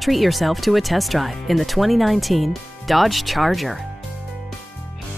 Treat yourself to a test drive in the 2019 Dodge Charger.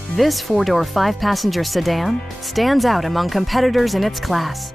This four door, five passenger sedan stands out among competitors in its class.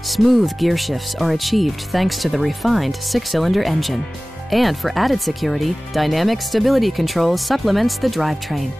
Smooth gear shifts are achieved thanks to the refined six cylinder engine. And for added security, Dynamic Stability Control supplements the drivetrain.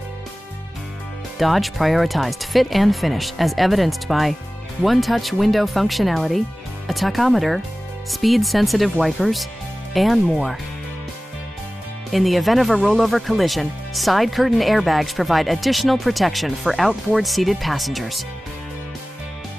Dodge prioritized fit and finish as evidenced by one touch window functionality, a tachometer, speed sensitive wipers, and more. In the event of a rollover collision, side curtain airbags provide additional protection for outboard seated passengers.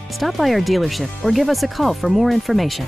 Stop by our dealership or give us a call for more information.